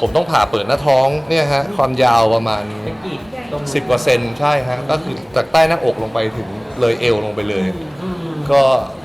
ผมต้องผ่าเปิดหน้าท้องเนี่ยฮะความยาวประมาณเป็นกีบตรง10กว่าเซนใช่ฮะก็คือจากใต้หน้าอกลงไปถึงเลยเอวลงไปเลย อืมก็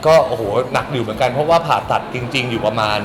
ก็โอ้โหหนักอยู่เหมือนกันเพราะว่าผ่าตัดจริง ๆ อยู่ประมาณ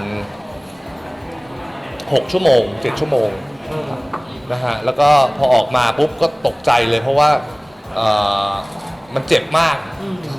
6 ชั่วโมง 7 ชั่วโมง อืมนะฮะแล้วก็พอออกมาปุ๊บก็ตกใจเลยเพราะว่าเอ่อมันเจ็บมาก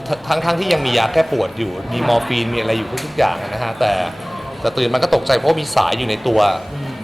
ททั้งทั้งที่ยังมียาแก้ปวดอยู่ มีมอร์ฟีนมีอะไรอยู่ทุกๆอย่างนะฮะแต่แต่ตื่นมันก็ตกใจเพราะว่ามีสายอยู่ในตัว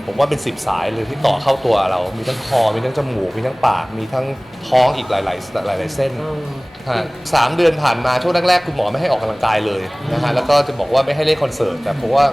ผมว่าเป็น10สายเลยที่ต่อเข้าตัวเรา มีทั้งคอ มีทั้งจมูก มีทั้งปาก มีทั้งท้องอีกหลายๆหลายๆเส้นอืมฮะสามเดือนผ่านมาช่วงแรกๆคุณหมอไม่ให้ออกกำลังกายเลยนะฮะ แล้วก็จะบอกว่าไม่ให้เล่นคอนเสิร์ตแต่ผมว่า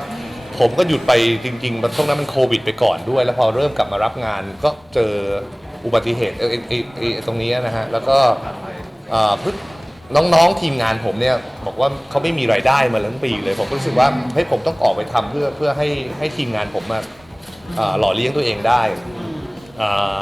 ผมก็หยุดไปจริงๆมันช่วงนั้นมันโควิดไปก่อนด้วย แล้วพอเริ่มกลับมารับงานก็เจออุบัติเหตุเอ่อไอ้ไอ้ไอ้ไอ้ตรงนี้นะฮะ แล้วก็เอ่อพฤน้องๆทีมงานผมเนี่ยบอกว่าเขาไม่มีรายได้มาทั้งปีเลย ผมก็รู้สึกว่าเฮ้ยผมต้องออกไปทำเพื่อเพื่อให้ให้ทีมงานผมมาเอ่อหล่อเลี้ยงตัวเองได้อ่า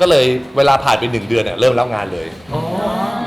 ก็เลยเวลาผ่านไปหนึ่งเดือนเนี่ยเริ่มรับงานเลยอ๋อ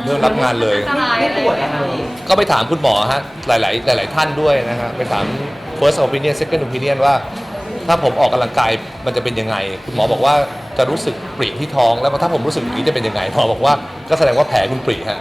เริ่มรับงานเลย ไม่ปวดอะไรก็ไปถามคุณหมอฮะหลาย ๆ หลาย ๆ ท่านด้วยนะฮะไปถาม first opinion second opinion ว่า ถ้าผมออกกำลังกายมันจะเป็นยังไง คุณหมอบอกว่าจะรู้สึกปริที่ท้องแล้วถ้าผมรู้สึกอย่างนี้จะเป็นยังไงหมอบอกว่าก็แสดงว่าแผลคุณปริฮะ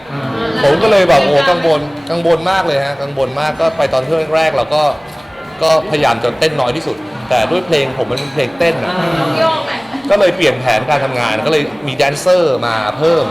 ผมก็เลยแบบโอ้กังวลกังวลมากเลยฮะกังวลมากก็ไปตอนเที่ยวแรกๆเราก็ก็พยายามจะเต้นน้อยที่สุด แต่ด้วยเพลงผมมันเป็นเพลงเต้นอะโยกแหละก็เลยเปลี่ยนแผนการทำงานก็เลยมีแดนเซอร์มาเพิ่ม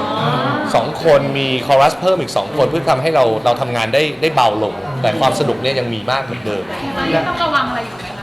สองคนมีคอรัสเพิ่มอีก2คนเพื่อทำให้เราเราทำงานได้ได้เบาลง แต่ความสนุกเนี่ยยังมีมากเหมือนเดิม ตอนนี้ต้องระวังอะไรอยู่ไหมค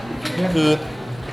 ะคือ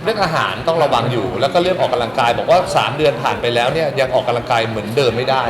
เรื่องอาหารต้องระวังอยู่ แล้วก็เรื่องออกกำลังกายบอกว่า 3 เดือนผ่านไปแล้วเนี่ยยังออกกำลังกายเหมือนเดิมไม่ได้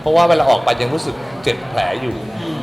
เพราะว่าเวลาออกไปยังรู้สึกเจ็บแผลอยู่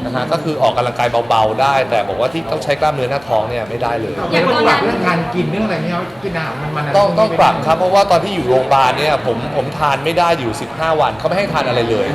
นะฮะก็คือออกกำลังกายเบาๆได้ แต่บอกว่าที่ต้องใช้กล้ามเนื้อหน้าท้องเนี่ยไม่ได้เลยเรื่องปรับเรื่องการกินเรื่องอะไรเนี่ยกินอาหารมันมันต้องต้องปรับครับเพราะว่าตอนที่อยู่โรงพยาบาลเนี่ยผมผมทานไม่ได้อยู่ 15 วันเขาไม่ให้ทานอะไรเลย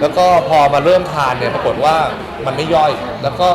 แล้วก็พอมาเริ่มทานเนี่ยปรากฏว่ามันไม่ย่อย แล้วก็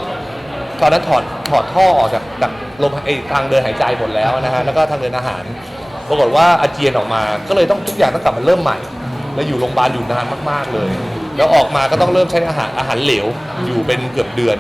ตอนนั้นถอดถอดท่อออกจากจากลมไอทางเดินหายใจหมดแล้วนะฮะแล้วก็ทางเดินอาหาร ปรากฏว่าอาเจียนออกมา ก็เลยต้องทุกอย่างต้องกลับมาเริ่มใหม่ แล้วอยู่โรงพยาบาลอยู่นานมากๆเลย แล้วออกมาก็ต้องเริ่มใช้อาหารอาหารเหลวอยู่เป็นเกือบเดือน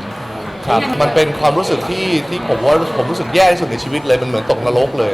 ครับมันเป็นความรู้สึกที่ที่ผมว่าผมรู้สึกแย่ที่สุดในชีวิตเลยมันเหมือนตกนรกเลย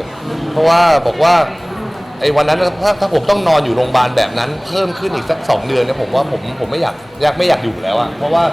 เพราะว่าบอกว่าไอ้วันนั้นถ้าถ้าผมต้องนอนอยู่โรงพยาบาลแบบนั้นเพิ่มขึ้นอีกสักสองเดือนเนี่ยผมว่าผมผมไม่อยากอยากไม่อยากอยู่แล้วอะเพราะว่า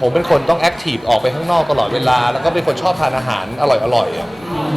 ผมเป็นคนต้องแอคทีฟออกไปข้างนอกตลอดเวลา แล้วก็เป็นคนชอบทานอาหารอร่อยอร่อยๆอะ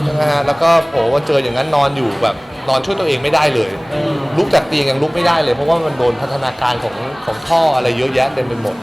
ใช่ไหมฮะแล้วก็โหว่าเจออย่างนั้นนอนอยู่แบบ นอนช่วยตัวเองไม่ได้เลย ลุกจากเตียงยังลุกไม่ได้เลย เพราะว่ามันโดนพัฒนาการของของท่ออะไรเยอะแยะเต็มไปหมด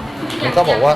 มันก็บอกว่า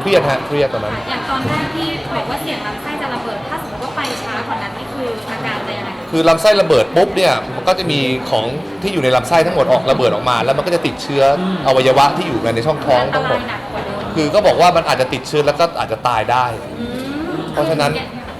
เครียดฮะเครียดตอนนั้น อย่างตอนแรกที่บอกว่าเสียงลำไส้จะระเบิด ถ้าสมมติว่าไปช้ากว่านั้นนี่คืออาการจะยังไงคะคือลำไส้ระเบิดปุ๊บเนี่ยมันก็จะมีของที่อยู่ในลำไส้ทั้งหมดออกระเบิดออกมา แล้วมันก็จะติดเชื้ออวัยวะที่อยู่ในช่องท้องอันตทั้งหมราดยหนักกว่าเดิมคือก็บอกว่ามันอาจจะติดเชื้อแล้วก็อาจจะตายได้อืมเพราะฉะนั้น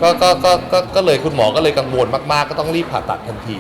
ก็ก็ก็ก็ก็เลยคุณหมอก็เลยกังวลมากๆ ก็ต้องรีบผ่าตัดทันที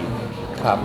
ครับ